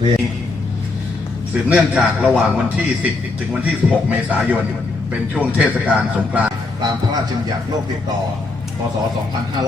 เรียนสืบเนื่องจากระหว่างวันที่ 10 ถึงวันที่ 16 เมษายน เป็นช่วงเทศกาลสงกรานต์ตามพระราชบัญญัติโรคติดต่อ พศ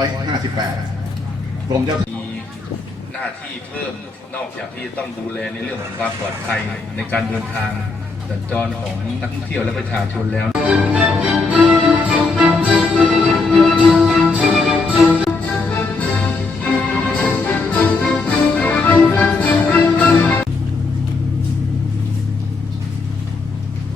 2558 กรมเจ้าท่มีหน้าที่เพิ่มนอกจากที่ต้องดูแลในเรื่องของความปลอดภัยในการเดินทางสัญจรของนักท่องเที่ยวและประชาชนแล้ว